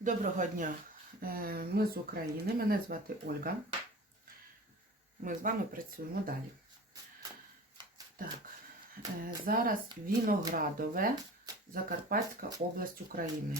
Доброго дня. Е, Ми з України. Мене звати Ольга. Ми з вами працюємо далі. Так, е, зараз Віноградове, Закарпатська область України.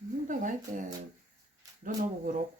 Ну, давайте до Нового року.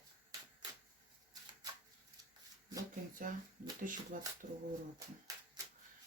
До кінця 2022 року.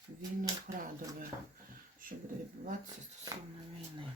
Віноградове. Що буде відбуватися стосовно війни?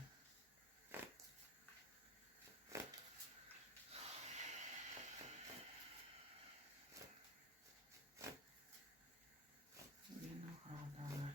Віноградове.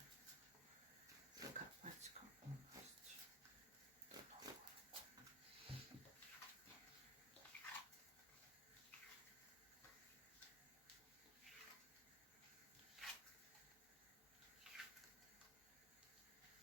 Закарпатська область. До Нового року.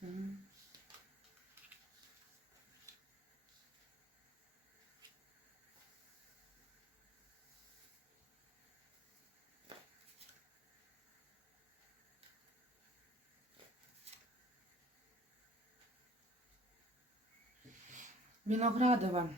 Мгм. Віноградова.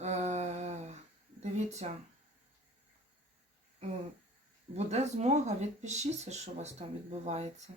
Е, дивіться, е, буде змога, відпишіться, що у вас там відбувається.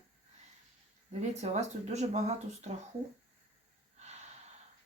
Дивіться, у вас тут дуже багато страху.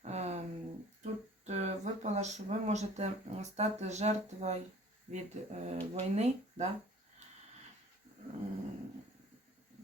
Ем, Тут е, випало, що ви можете стати жертвою від е, війни, да?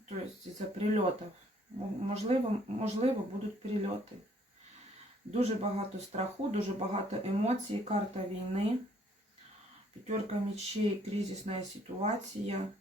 Тобто за прильотів. Можливо, можливо, будуть прильоти. Дуже багато страху, дуже багато емоцій, карта війни, п'ятерка мечей, кризисна ситуація,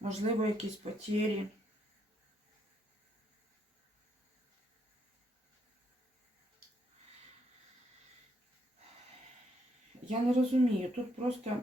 можливо, якісь потері. Я не розумію, тут просто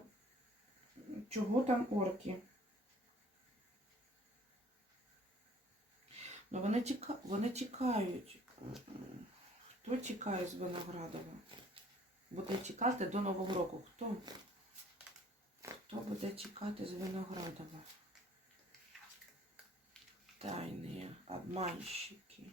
чого там орки? Ну вони, тіка... вони тікають. Тікає з Виноградова? Буде тікати до Нового року. Хто? Хто буде тікати з Виноградова? Тайні обманщики.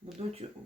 Будуть,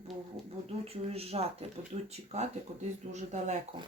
будуть уїжджати, будуть тікати кудись дуже далеко.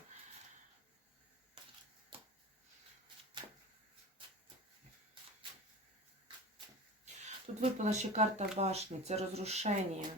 Тут випала ще карта башні, це розрушення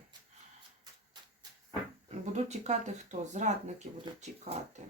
Будуть тікати хто? Зрадники будуть тікати.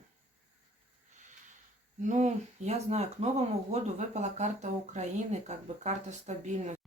Ну, я знаю, к Новому году выпала карта Украины, как бы карта стабильности.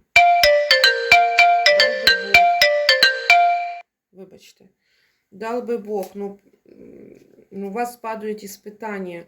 Дал би Бог. Вибачте. Дал би Бог, ну, м, ну у вас падають іспитання.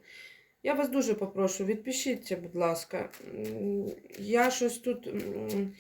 Я вас дуже попрошу, відпишіться, будь ласка. М, Я щось тут. м,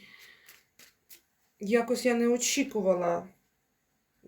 Якось я не очікувала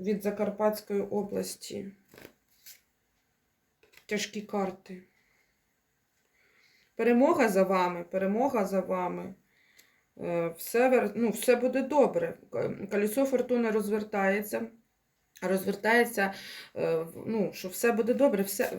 від Закарпатської області. Тяжкі карти. Перемога за вами, перемога за вами. Е, Все, ну, все буде добре. Колесо фортуни розвертається. Розвертається, е, ну, що все буде добре. Все...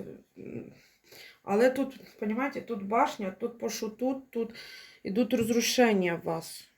Але тут, розумієте, тут башня, тут пошутут, тут ідуть розрушення в вас.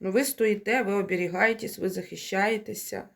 Ну, ви стоїте, ви оберігаєтесь, ви захищаєтеся.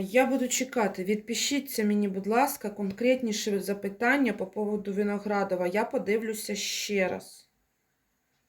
Я буду чекати. Відпишіться мені, будь ласка, конкретніше запитання по поводу Виноградова. Я подивлюся ще раз.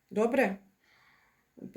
Добре?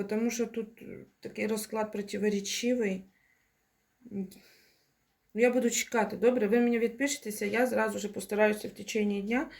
Тому що тут е, такий розклад противоречивий. Я буду чекати. Добре, ви мені відпишетеся, я зразу ж постараюся в течение дня.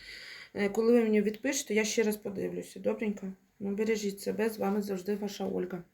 Е, Коли ви мені відпишете, я ще раз подивлюся. Добренько? Ну, бережіть себе, з вами завжди ваша Ольга.